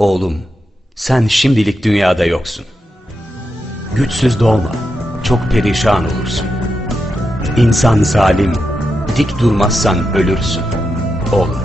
Oğlum, sen şimdilik dünyada yoksun. Güçsüz doğma, çok perişan olursun. İnsan zalim, dik durmazsan ölürsün. Oğlum,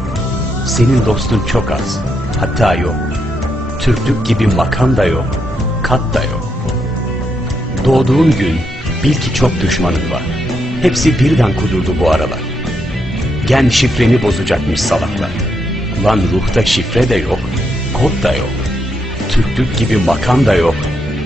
senin dostun çok az, hatta yok. Türklük gibi makam da yok, kat da yok. Doğduğun gün bil ki çok düşmanın var. Hepsi birden kudurdu bu aralar. Gen şifreni bozacakmış salaklar. Lan ruhta şifre de yok, kod da yok. Türklük gibi makam da yok,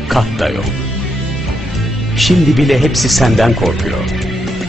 kat da yok. Şimdi bile hepsi senden korkuyor.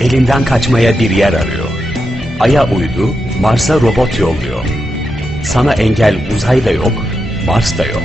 Elinden kaçmaya bir yer arıyor. Ay'a uydu, Mars'a robot yolluyor. Sana engel uzay da yok, Mars da yok.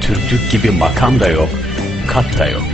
Türklük gibi makam da yok, kat da yok.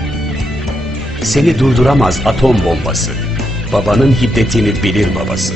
Seni durduramaz atom bombası. Babanın hiddetini bilir babası.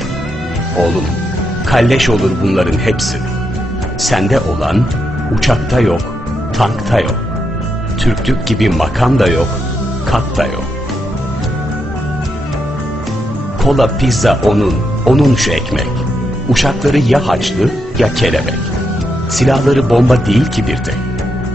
Oğlum, kalleş olur bunların hepsi. Sende olan uçakta yok, tankta yok. Türklük gibi makam da yok, kat da yok. Kola pizza onun, onun şu ekmek. Uşakları ya haçlı ya kelebek. Silahları bomba değil ki bir tek.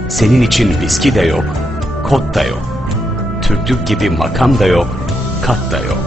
Senin için viski de yok, kod da yok. Türklük gibi makam da yok, kat da yok.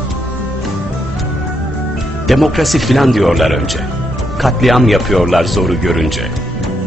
Demokrasi filan diyorlar önce. Katliam yapıyorlar zoru görünce.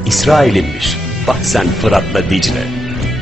İsrail'inmiş. Bak sen Fırat'la Dicle.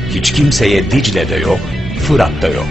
Hiç kimseye Dicle de yok, Fırat da yok.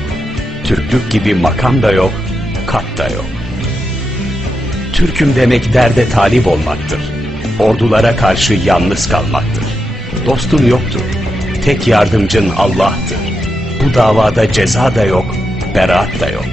Türklük gibi makam da yok, kat da yok. Türküm demek derde talip olmaktır. Ordulara karşı yalnız kalmaktır. Dostun yoktur. Tek yardımcın Allah'tır. Bu davada ceza da yok, beraat da yok.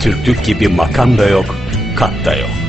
Türklük gibi makam da yok, kat da yok.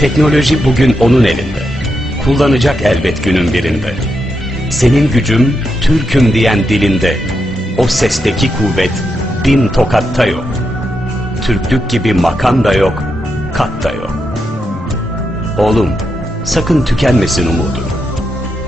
Teknoloji bugün onun elinde. Kullanacak elbet günün birinde. Senin gücün Türküm diyen dilinde. O sesteki kuvvet bin tokatta yok. Türklük gibi makam da yok, kat da yok. Oğlum, sakın tükenmesin umudun.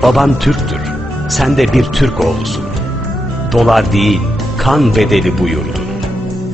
Baban Türktür, sen de bir Türk oğlusun. Dolar değil, kan bedeli buyurdun.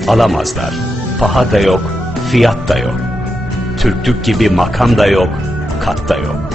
Alamazlar, paha da yok, fiyat da yok. Türklük gibi makam da yok, kat da yok.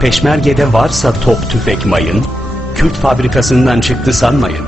Peşmergede varsa top tüfek mayın, Kürt fabrikasından çıktı sanmayın.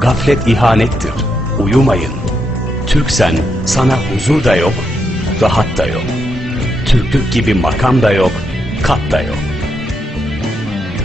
Gaflet ihanettir, uyumayın. Türksen sana huzur da yok, rahat da yok. Türklük gibi makam da yok, kat da yok.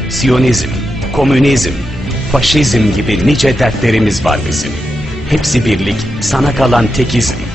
Siyonizm, komünizm, faşizm gibi nice dertlerimiz var bizim. Hepsi birlik, sana kalan tekizm.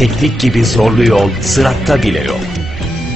Teklik gibi zorlu yol, sıratta bile yok.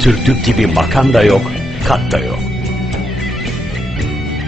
Türklük gibi makam da yok, kat da yok.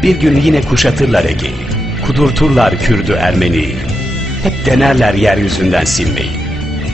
Bir gün yine kuşatırlar Ege'yi, kudurturlar Kürdü Ermeni'yi. Hep denerler yeryüzünden silmeyi.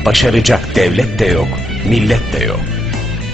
Başaracak devlet de yok, millet de yok.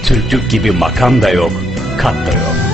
Türklük gibi makam da yok, kat da yok.